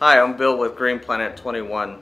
Hi, I'm Bill with Green Planet 21.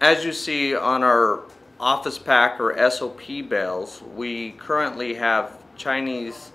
As you see on our office pack or SOP bales, we currently have Chinese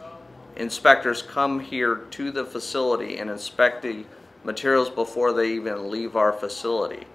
inspectors come here to the facility and inspect the materials before they even leave our facility.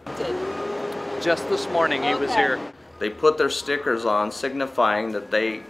Just this morning he was here. They put their stickers on signifying that they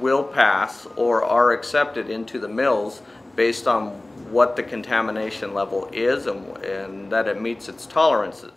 will pass or are accepted into the mills based on what the contamination level is and, and that it meets its tolerances.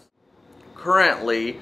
Currently,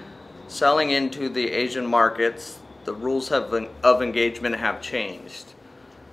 selling into the Asian markets, the rules have, of engagement have changed.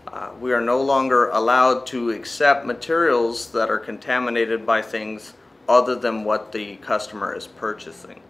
Uh, we are no longer allowed to accept materials that are contaminated by things other than what the customer is purchasing.